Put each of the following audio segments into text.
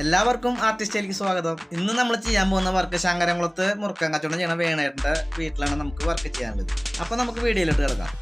എല്ലാവർക്കും ആർട്ടിസ്റ്റിലേക്ക് സ്വാഗതം. ഇന്ന് നമ്മൾ ചെയ്യാൻ പോകുന്ന വർക്ക് ശങ്കരംകുളത്ത് മുറുക്കാൻ കച്ചവടം ചെയ്യണ വേണേട്ടന്റെ വീട്ടിലാണ് നമുക്ക് വർക്ക് ചെയ്യാനുള്ളത്. അപ്പോൾ നമുക്ക് വീഡിയോയിലോട്ട് കിടക്കാം.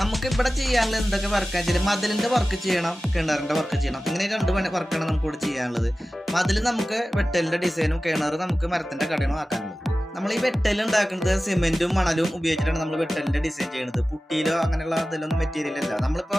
നമുക്ക് ഇവിടെ ചെയ്യാനുള്ളത് എന്തൊക്കെ വർക്ക് വെച്ചാൽ വർക്ക് ചെയ്യണം കിണറിന്റെ വർക്ക് ചെയ്യണം. ഇങ്ങനെ രണ്ട് വർക്കാണ് നമുക്ക് ഇവിടെ ചെയ്യാനുള്ളത്. മതിൽ നമുക്ക് വെട്ടലിന്റെ ഡിസൈനും കിണർ നമുക്ക് മരത്തിന്റെ കടയണം ആക്കാനുള്ളത്. നമ്മൾ ഈ വെട്ടൽ ഉണ്ടാക്കുന്നത് സിമെന്റും മണലും ഉപയോഗിച്ചിട്ടാണ് നമ്മൾ വെട്ടലിന്റെ ഡിസൈൻ ചെയ്യുന്നത് പുട്ടിയിലോ അങ്ങനെയുള്ള ഇതിലൊന്നും മെറ്റീരിയൽ അല്ല നമ്മളിപ്പോ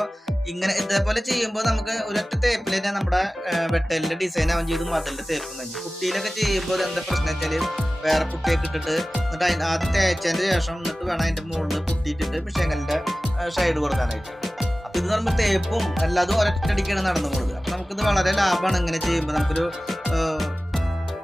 ഇങ്ങനെ ഇതേപോലെ ചെയ്യുമ്പോൾ നമുക്ക് ഒരൊറ്റ തേപ്പിൽ തന്നെ നമ്മുടെ വെട്ടലിന്റെ ഡിസൈൻ ആവും ചെയ്ത് മതിലിന്റെ തേപ്പ് തന്നെ. പുട്ടിയിലൊക്കെ ചെയ്യുമ്പോൾ എന്താ പ്രശ്നം വെച്ചാൽ വേറെ പുട്ടിയൊക്കെ ഇട്ടിട്ട് എന്നിട്ട് അതിന് ആദ്യം തേച്ചതിന് ശേഷം എന്നിട്ട് വേണം അതിന്റെ മുകളിൽ പുട്ടിയിട്ടിട്ട് വിഷയങ്ങളുടെ ഷൈഡ് കൊടുക്കാനായിട്ട്. അപ്പൊ ഇത് നമ്മൾ തേപ്പും എല്ലാതും ഒരൊറ്റടിക്കാണ് നടന്നു പോകുന്നത് അപ്പൊ നമുക്കിത് വളരെ ലാഭമാണ് ഇങ്ങനെ ചെയ്യുമ്പോൾ നമുക്കൊരു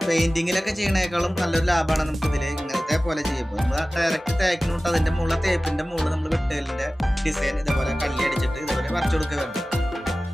പെയിന്റിങ്ങിലൊക്കെ ചെയ്യണേക്കാളും നല്ലൊരു ലാഭമാണ് നമുക്ക് ഇതിൽ ഇങ്ങനത്തെ പോലെ ചെയ്യുമ്പോൾ നമ്മൾ ഡയറക്റ്റ് തേക്കിനോട്ട് അതിന്റെ മുകളിൽ തേപ്പിന്റെ മുകളിൽ നമ്മൾ വെട്ടലിന്റെ ഡിസൈൻ ഇതേപോലെ കള്ളി അടിച്ചിട്ട് ഇതേപോലെ വരച്ചു കൊടുക്കുക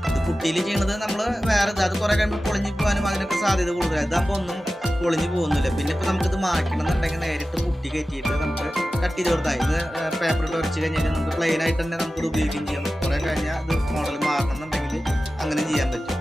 ഇത് കുട്ടിയിൽ ചെയ്യണത് നമ്മൾ വേറെ അത് കുറെ കഴിയുമ്പോൾ പൊളിഞ്ഞു പോകാനും അതിനൊക്കെ സാധ്യത കൂടുതലാണ് ഇതാകുമ്പോൾ ഒന്നും പൊളിഞ്ഞു പോകുന്നില്ല. പിന്നെ ഇപ്പൊ നമുക്കിത് മാറ്റണം എന്നുണ്ടെങ്കിൽ നേരിട്ട് കുട്ടി കയറ്റിയിട്ട് നമുക്ക് കട്ട് ചെയ്ത് കൊടുത്താൽ ഇത് പേപ്പറിൽ ഉരച്ച് കഴിഞ്ഞാൽ നമുക്ക് പ്ലെയിൻ ആയിട്ട് തന്നെ നമുക്കിത് ഉപയോഗിക്കുകയും ചെയ്യാം. കുറെ കഴിഞ്ഞാൽ ഇത് മോഡൽ മാറണം എന്നുണ്ടെങ്കിൽ അങ്ങനെ ചെയ്യാൻ പറ്റും.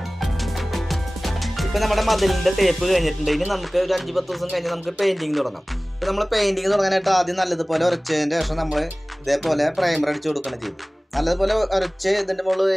ഇപ്പൊ നമ്മുടെ മതിലിന്റെ ടേപ്പ് കഴിഞ്ഞിട്ടുണ്ട്. ഇനി നമുക്ക് ഒരു അഞ്ച് പത്ത് ദിവസം കഴിഞ്ഞ് നമുക്ക് പെയിന്റിങ് തുടങ്ങാം. ഇപ്പം നമ്മൾ പെയിന്റിങ് തുടങ്ങാനായിട്ട് ആദ്യം നല്ലതുപോലെ ഉരച്ചതിന്റെ ശേഷം നമ്മൾ ഇതേപോലെ പ്രൈമർ അടിച്ച് കൊടുക്കണം ചെയ്തു നല്ലതുപോലെ ഉരച്ച് ഇതിന്റെ മുകളിൽ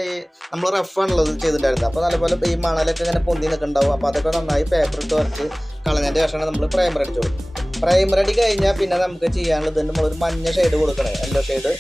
നമ്മൾ റഫാണുള്ളത് ചെയ്തിട്ടുണ്ടായിരുന്നത്. അപ്പോൾ നല്ലപോലെ ഈ മണലൊക്കെ ഇങ്ങനെ പൊന്തി നിൽക്കുന്നുണ്ടാവും. അപ്പോൾ അതൊക്കെ നന്നായി പേപ്പർ ഇട്ട് ഉരച്ച് കളഞ്ഞതിന്റെ ശേഷമാണ് നമ്മൾ പ്രൈമർ അടിച്ച് കൊടുക്കും പ്രൈമർ അടി കഴിഞ്ഞാൽ പിന്നെ നമുക്ക് ചെയ്യാനുള്ളത് നമ്മൾ ഒരു മഞ്ഞ ഷെയ്ഡ് കൊടുക്കണേ. യെല്ലോ ഷെയ്ഡ്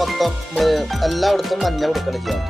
മൊത്തം നമ്മൾ എല്ലായിടത്തും മഞ്ഞ കൊടുക്കണം ചെയ്യാം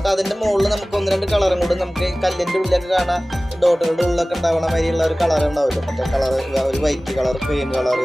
എന്നിട്ട് അതിന്റെ മുകളിൽ നമുക്ക് ഒന്ന് രണ്ട് കളറും കൂടി നമുക്ക് കല്ലിന്റെ ഉള്ളിലൊക്കെ കാണാൻ ഡോട്ടുകളുടെ ഉള്ളിലൊക്കെ ഉണ്ടാവണ മാതിരിയുള്ള ഒരു കളർ ഉണ്ടാവുമല്ലോ മറ്റേ കളർ ഒരു വൈറ്റ് കളർ ക്രീം കളർ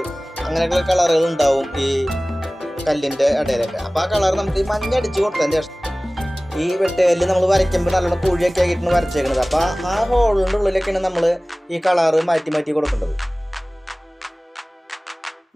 അങ്ങനെയൊക്കെ കളറുകൾ ഉണ്ടാവും ഈ കല്ലിന്റെ ഇടയിലൊക്കെ. അപ്പോൾ ആ കളർ നമുക്ക് ഈ മഞ്ഞ അടിച്ച് കൊടുത്തതിന്റെ ഈ വെട്ടുകല്ല് നമ്മൾ വരയ്ക്കുമ്പോൾ നല്ലോണം കുഴിയൊക്കെ ആയിട്ടാണ് വരച്ചേക്കുന്നത് അപ്പോൾ ആ- ഹോളിന്റെ ഉള്ളിലൊക്കെയാണ് നമ്മൾ ഈ കളറ് മാറ്റി മാറ്റി കൊടുക്കേണ്ടത്.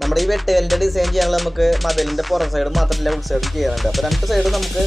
നമ്മുടെ ഈ വെട്ടുകല്ലിന്റെ ഡിസൈൻ ചെയ്യാനുള്ള നമുക്ക് മതിലിന്റെ പുറം സൈഡ് മാത്രമല്ല ഉൾ സൈഡും ചെയ്യാനുണ്ട് അപ്പോൾ രണ്ട് സൈഡ് നമുക്ക്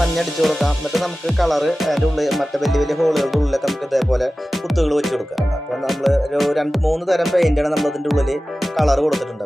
മഞ്ഞ അടിച്ചു കൊടുക്കാം. എന്നിട്ട് നമുക്ക് കളറ് അതിന്റെ ഉള്ളിൽ മറ്റേ വലിയ വലിയ ഹോളുകളുടെ ഉള്ളിലൊക്കെ നമുക്ക് ഇതേപോലെ കുത്തുകൾ വെച്ച് കൊടുക്കാം. അപ്പോൾ നമ്മൾ ഒരു രണ്ട് മൂന്ന് തരം പെയിന്റാണ് നമ്മൾ അതിന്റെ ഉള്ളിൽ കളർ കൊടുത്തിട്ടുണ്ട്.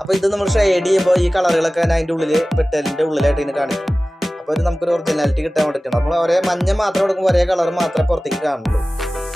അപ്പോൾ ഇത് നമ്മൾ ഷെയ്ഡ് ചെയ്യുമ്പോൾ ഈ കളറുകളൊക്കെ അതിന്റെ ഉള്ളിൽ വെട്ടലിന്റെ ഉള്ളിലായിട്ട് ഇങ്ങനെ കാണിക്കും. അപ്പോൾ ഇത് നമുക്കൊരു ഒറിജിനാലിറ്റി കിട്ടാൻ വേണ്ടിയിട്ടാണ്. നമ്മൾ ഒരേ മഞ്ഞ മാത്രം കൊടുക്കുമ്പോൾ ഒരേ കളർ മാത്രമേ പുറത്തേക്ക് കാണുള്ളൂ.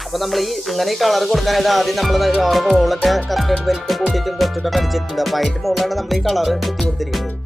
അപ്പൊ നമ്മൾ ഈ ഇങ്ങനെ ഈ കളർ കൊടുക്കാനായിട്ട് ആദ്യം നമ്മൾ ഓരോ ഹോളൊക്കെ കറക്റ്റായിട്ട് വലിപ്പം കൂട്ടിയിട്ടും കുറച്ചിട്ടൊക്കെ അടിച്ചിട്ടുണ്ട്. അപ്പൊ അതിന്റെ മുകളിലാണ് നമ്മൾ ഈ കളർ കുത്തി കൊടുത്തിരിക്കുന്നത്.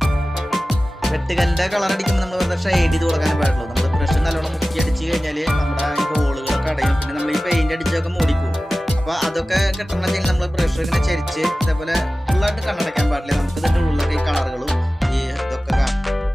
വെട്ടുകല്ലിന്റെ കളർ അടിക്കുമ്പോൾ നമ്മൾ വെറുതെ ഷെയ്ഡ് ചെയ്ത് കൊടുക്കാനേ പാടുള്ളൂ. നമ്മൾ ബ്രഷ് നല്ലോണം മുക്കി അടിച്ചു കഴിഞ്ഞാൽ നമ്മുടെ ഹോളുകളൊക്കെ അടയും. പിന്നെ നമ്മൾ ഈ പെയിന്റ് അടിച്ചൊക്കെ മൂടിപ്പോകും അപ്പൊ അതൊക്കെ കിട്ടണമെങ്കിൽ നമ്മൾ ബ്രഷ് ഇങ്ങനെ ചരിച്ച് ഇതേപോലെ ഫുള്ളായിട്ട് കണ്ണടയ്ക്കാൻ പാടില്ല. നമുക്ക് ഇതിന്റെ ഉള്ളിലൊക്കെ ഈ കളറുകളും ഈ ഇതൊക്കെ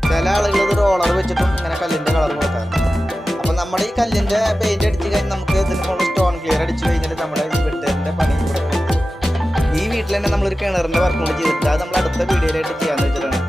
ചില ആളുകൾ ഇത് റോളർ വെച്ചിട്ടും ഇങ്ങനെ കല്ലിന്റെ കളർ കൊടുക്കാറുണ്ട്. അപ്പൊ നമ്മുടെ ഈ കല്ലിന്റെ പെയിന്റ് അടിച്ച് കഴിഞ്ഞാൽ നമുക്ക് അടിച്ച് കഴിഞ്ഞാൽ നമ്മുടെ ഈ പണി ഇവിടെ ഈ വീട്ടിൽ തന്നെ നമ്മളൊരു കിണറിന്റെ വർക്കും കൂടി ചെയ്തിട്ട് നമ്മൾ അടുത്ത വീഡിയോയിലായിട്ട് ചെയ്യാമെന്ന് വെച്ചിട്ടാണ്.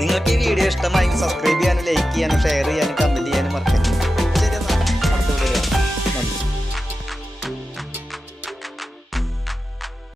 നിങ്ങൾക്ക് ഈ വീഡിയോ ഇഷ്ടമായി സബ്സ്ക്രൈബ് ചെയ്യാനും ലൈക്ക് ചെയ്യാനും ഷെയർ ചെയ്യാനും കമന്റ് ചെയ്യാനും മറക്കരുത്.